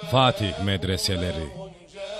Fatih Medreseleri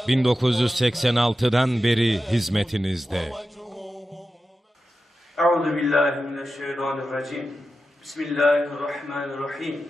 1986'dan beri hizmetinizde. Euzu billahi mineşşeytanirracim. Bismillahirrahmanirrahim.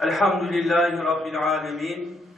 Elhamdülillahi rabbil alamin.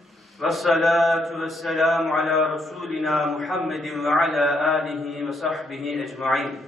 Ve salatu ve ala Resulina Muhammedin ve ala alihi ve sahbihi ecmain.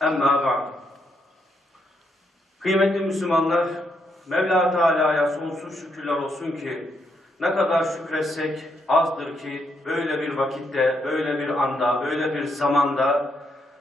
Emma ba'd. Kıymetli Müslümanlar, Mevla Teala'ya sonsuz şükürler olsun ki ne kadar şükretsek azdır ki böyle bir vakitte, böyle bir anda, böyle bir zamanda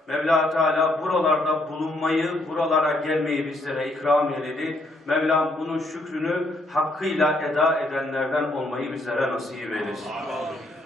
Mevla Teala buralarda bulunmayı, buralara gelmeyi bizlere ikram eyledi. Mevlam bunun şükrünü hakkıyla eda edenlerden olmayı bizlere nasip eylesin.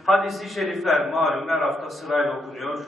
Hadis-i şerifler malum her hafta sırayla okunuyor.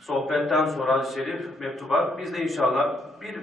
Sohbetten sonra şerif, mektubat. Biz de inşallah bir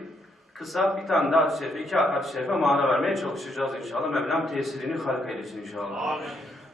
kısa bir tane daha hadis-i şerife, iki hadis-i şerife mana vermeye çalışacağız inşallah. Mevlam tesirini halk eylesin inşallah.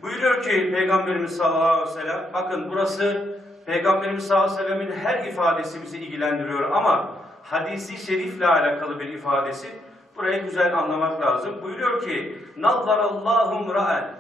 Buyuruyor ki Peygamberimiz sallallahu aleyhi ve sellem, bakın burası Peygamberimiz sallallahu aleyhi ve sellemin her ifadesi bizi ilgilendiriyor ama hadisi şerifle alakalı bir ifadesi. Burayı güzel anlamak lazım. Buyuruyor ki, Nazarallahu ra'en.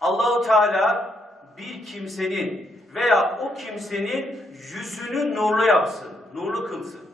Allahu Teala bir kimsenin veya o kimsenin yüzünü nurlu yapsın, nurlu kılsın.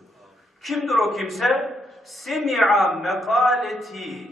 Kimdir o kimse? Semi'a mekaleti.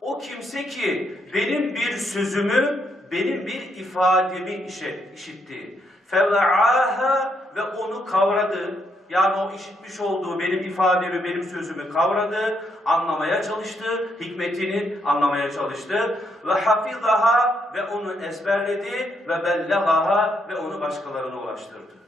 O kimse ki benim bir sözümü, benim bir ifademi işitti. Feva'aha ve onu kavradı. Yani o işitmiş olduğu benim ifademi, benim sözümü kavradı, anlamaya çalıştı, hikmetini anlamaya çalıştı. Ve hafizaha ve onu ezberledi ve bellegaha ve onu başkalarına ulaştırdı.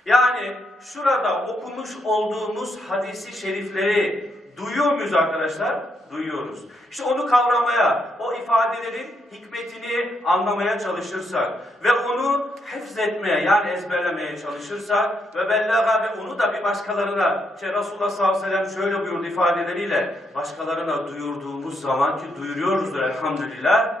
Yani şurada okumuş olduğumuz hadisi şerifleri duyuyor muyuz arkadaşlar? Duyuyoruz. İşte onu kavramaya, o ifadelerin hikmetini anlamaya çalışırsak ve onu etmeye yani ezberlemeye çalışırsak ve bellaga ve onu da bir başkalarına, işte Resulullah sallallahu aleyhi ve sellem şöyle buyurdu ifadeleriyle başkalarına duyurduğumuz zaman ki duyuruyoruzdur elhamdülillah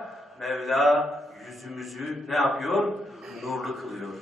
Mevla yüzümüzü ne yapıyor? Nurlu kılıyor.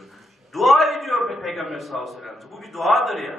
Dua ediyor be Peygamber sallallahu aleyhi ve sellem. Bu bir duadır ya.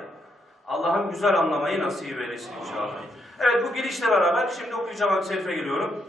Allah'ın güzel anlamayı nasip eylesin inşallah. Evet bu girişle beraber şimdi okuyacağım hadis-i şerife geliyorum.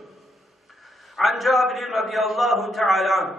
An Cabir radıyallahu teala.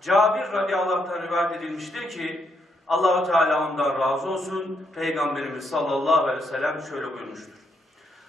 Cabir radıyallahu rivayet edilmiştir ki Allahu Teala ondan razı olsun. Peygamberimiz sallallahu aleyhi ve sellem şöyle buyurmuştur.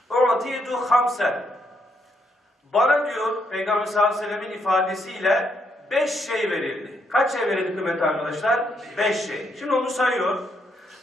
U'tidu hamsen. Bana diyor Peygamber sallallahu aleyhi ve sellemin ifadesiyle beş şey verildi. Kaç şey verildi kıymetli arkadaşlar? Beş şey. Şimdi onu sayıyor.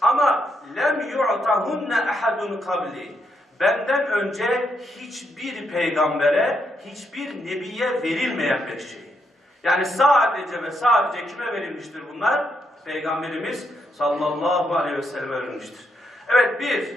Ama lem yu'tahunne ahadun kabli. Benden önce hiçbir peygambere, hiçbir nebiye verilmeyen bir şey. Yani sadece ve sadece kime verilmiştir bunlar? Peygamberimiz sallallahu aleyhi ve sellem verilmiştir. Evet bir,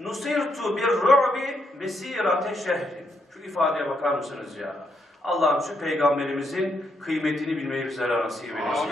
nusirtu bir ru'bi mesirate şehrin. Şu ifadeye bakar mısınız ya? Allah'ım şu peygamberimizin kıymetini bilmeyi bizlere nasip eylesin.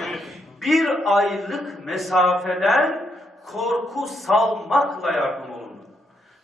Bir aylık mesafeden korku salmakla yardım olundu.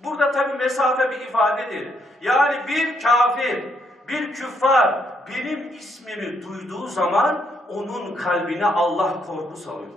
Burada tabi mesafe bir ifadedir. Yani bir kafir, bir küffar benim ismimi duyduğu zaman onun kalbine Allah korku salıyor.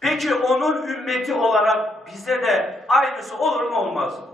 Peki onun ümmeti olarak bize de aynısı olur mu olmaz mı?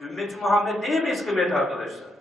Ümmeti Muhammed değil miyiz kıymetli arkadaşlar?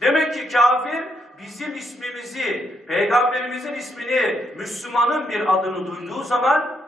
Demek ki kafir bizim ismimizi, peygamberimizin ismini, Müslümanın bir adını duyduğu zaman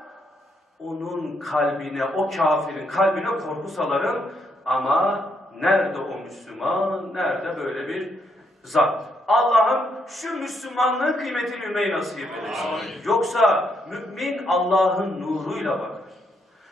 onun kalbine, o kafirin kalbine korku salarım ama nerede o Müslüman, nerede böyle bir zat? Allah'ım şu Müslümanlığın kıymetini bilmeyi nasip eylesin. Yoksa mümin Allah'ın nuruyla bakar.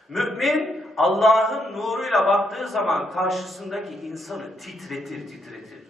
Mümin Allah'ın nuruyla baktığı zaman karşısındaki insanı titretir, titretir.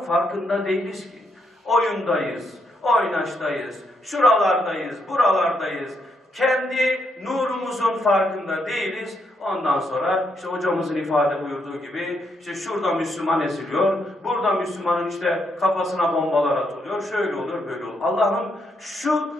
Farkında değiliz ki. Oyundayız, oynaştayız, şuralardayız, buralardayız. Kendi nurumuzun farkında değiliz. Ondan sonra işte hocamızın ifade buyurduğu gibi işte şurada Müslüman eziliyor, burada Müslümanın işte kafasına bombalar atılıyor, şöyle olur, böyle olur. Allah'ım şu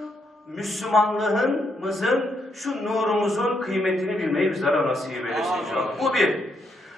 Müslümanlığımızın, şu nurumuzun kıymetini bilmeyi bizlere nasip eylesin inşallah. Bu bir.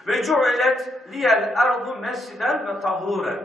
Ve cu'ilet liyel ardu mesciden ve tahuren.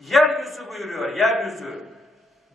Yeryüzü buyuruyor, yeryüzü.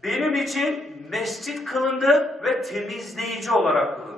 Benim için mescit kılındı ve temizleyici olarak kılındı.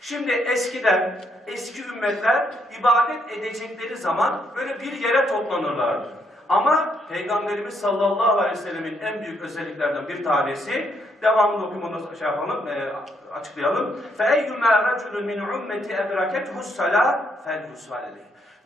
Şimdi eskiden eski ümmetler ibadet edecekleri zaman böyle bir yere toplanırlardı. Ama Peygamberimiz sallallahu aleyhi ve sellemin en büyük özelliklerden bir tanesi, devamlı okuyayım onu şey yapalım, e, açıklayalım. فَاَيُّمَا رَجُلٌ مِنْ عُمَّتِ اَدْرَكَتْهُ السَّلَى فَلْيُسَلِّ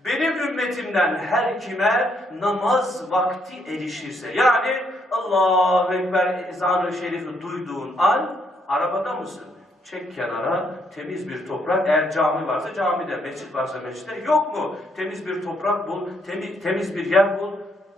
benim ümmetimden her kime namaz vakti erişirse, yani Allahu Ekber ezanı şerifi duyduğun an, arabada mısın? Çek kenara temiz bir toprak. Eğer cami varsa camide, mescit varsa mescitte. Yok mu? Temiz bir toprak bul, temiz, temiz bir yer bul.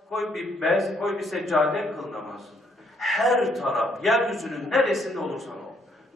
Koy bir bez, koy bir seccade, kıl namazını. Her taraf, yeryüzünün neresinde olursan ol.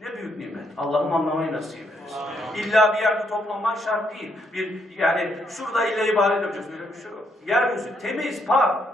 Ne büyük nimet. Allah'ım anlamayı nasip eylesin. İlla bir yerde toplanman şart değil. Bir yani şurada illa ibadet yapacaksın. Öyle bir şey yok. Yeryüzü temiz, pak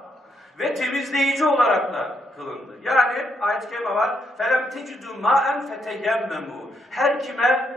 ve temizleyici olarak da kılındı. Yani ayet-i kerime var. فَلَمْ تَجِدُوا مَاً فَتَيَمَّمُوا Her kime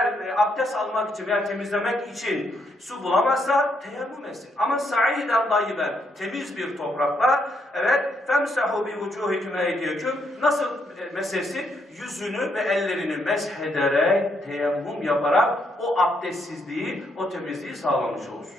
eğer e, abdest almak için veya temizlemek için su bulamazsa teyemmüm etsin. Ama sa'iden dayyiben temiz bir toprakla evet femsahu bi vucuhikum eydiyeküm nasıl e, mesesin yüzünü ve ellerini meshederek teyemmüm yaparak o abdestsizliği o temizliği sağlamış olsun.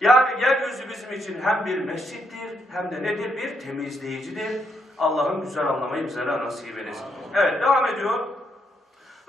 Yani yeryüzü bizim için hem bir mescittir hem de nedir? Bir temizleyicidir. Allah'ın güzel anlamayı bize nasip eylesin. Evet devam ediyor.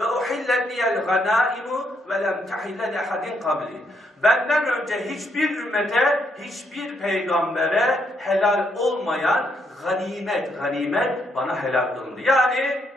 Ve uhillet liyel ganaimu ve lem tahille li ahadin kabli. Benden önce hiçbir ümmete, hiçbir peygambere helal olmayan ganimet, ganimet bana helal kılındı. Yani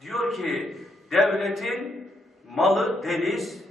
diyor ki devletin malı deniz,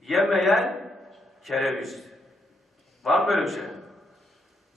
yemeyen kereviz. Var mı böyle bir şey?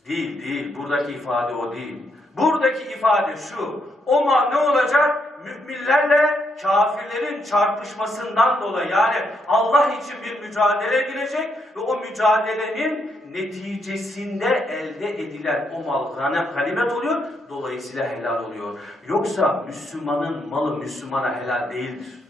Değil, değil. Buradaki ifade o değil. Buradaki ifade şu. O mal ne olacak? Müminlerle kafirlerin çarpışmasından dolayı yani Allah için bir mücadele girecek ve o mücadelenin neticesinde elde edilen o mal gane- ganimet oluyor. Dolayısıyla helal oluyor. Yoksa Müslümanın malı Müslümana helal değildir.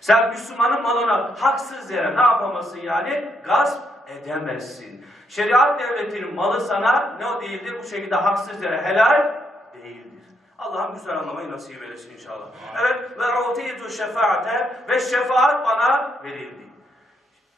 Sen Müslümanın malına haksız yere ne yapamazsın yani? Gasp edemezsin. Şeriat devletinin malı sana ne o değildir? Bu şekilde haksız yere helal değildir. Allah'ım güzel anlamayı nasip eylesin inşallah. Evet ve utitu şefaate ve şefaat bana verildi.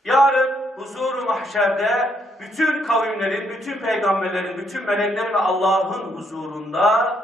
Yarın huzuru mahşerde bütün kavimlerin, bütün peygamberlerin, bütün meleklerin ve Allah'ın huzurunda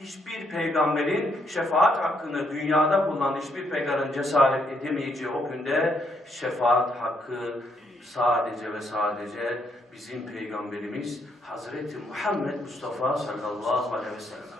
hiçbir peygamberin şefaat hakkını dünyada bulunan hiçbir peygamberin cesaret edemeyeceği o günde şefaat hakkı sadece ve sadece bizim peygamberimiz Hazreti Muhammed Mustafa sallallahu aleyhi ve verildi.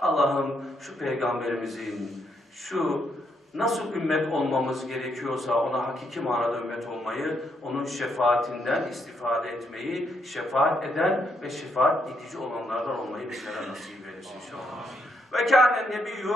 Allah'ım şu peygamberimizin şu nasıl ümmet olmamız gerekiyorsa ona hakiki manada ümmet olmayı, onun şefaatinden istifade etmeyi, şefaat eden ve şefaat edici olanlardan olmayı bizlere nasip eylesin inşallah. Ve kâne nebiyyü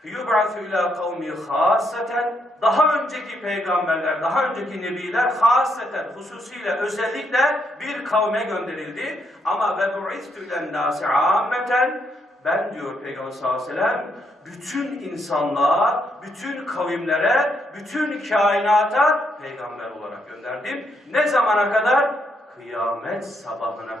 yub'athu ila kavmi hasseten daha önceki peygamberler, daha önceki nebiler hasseten, hususiyle, özellikle bir kavme gönderildi. Ama ve bu'ithu ilen nâsi âmmeten ben diyor Peygamber sallallahu aleyhi ve sellem bütün insanlığa, bütün kavimlere, bütün kainata peygamber olarak gönderdim. Ne zamana kadar? Kıyamet sabahına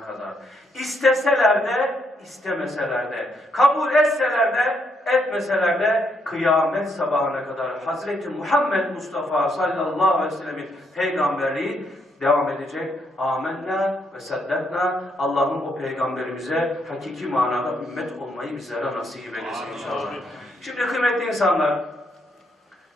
kadar. İsteseler de, istemeseler de, kabul etseler de, etmeseler de kıyamet sabahına kadar Hazreti Muhammed Mustafa sallallahu aleyhi ve sellemin peygamberliği devam edecek. Amenna ve saddakna. Allah'ım o peygamberimize hakiki manada ümmet olmayı bizlere nasip eylesin inşallah. Şimdi kıymetli insanlar,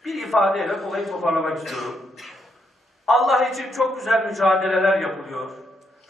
bir ifadeyle olayı toparlamak istiyorum. Allah için çok güzel mücadeleler yapılıyor.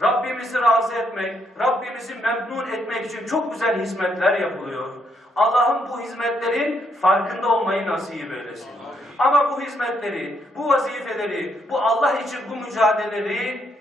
Rabbimizi razı etmek, Rabbimizi memnun etmek için çok güzel hizmetler yapılıyor. Allah'ım bu hizmetlerin farkında olmayı nasip eylesin. Ama bu hizmetleri, bu vazifeleri, bu Allah için bu mücadeleleri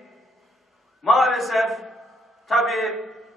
maalesef tabi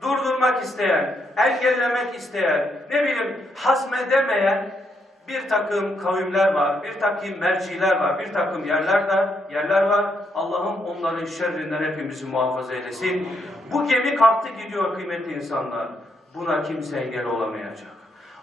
durdurmak isteyen, engellemek isteyen, ne bileyim hazmedemeyen bir takım kavimler var, bir takım merciler var, bir takım yerler de, yerler var. Allah'ım onların şerrinden hepimizi muhafaza eylesin. Bu gemi kalktı gidiyor kıymetli insanlar. Buna kimse engel olamayacak.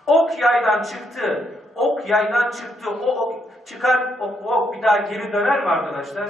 Ok yaydan çıktı. Ok yaydan çıktı. O ok çıkar, o ok bir daha geri döner mi arkadaşlar?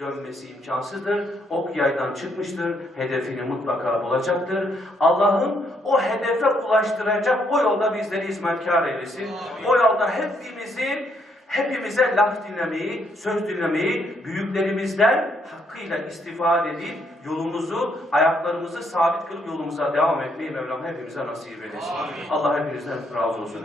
Dönmesi imkansızdır. Ok yaydan çıkmıştır. Hedefini mutlaka bulacaktır. Allah'ım o hedefe ulaştıracak o yolda bizleri hizmetkar eylesin. O yolda hepimizin hepimize laf dinlemeyi, söz dinlemeyi, büyüklerimizden hakkıyla istifade edip yolumuzu, ayaklarımızı sabit kılıp yolumuza devam etmeyi Mevlam hepimize nasip eylesin. Allah hepinizden razı olsun.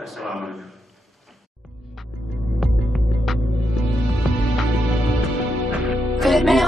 Esselamu Aleyküm.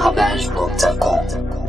haber.com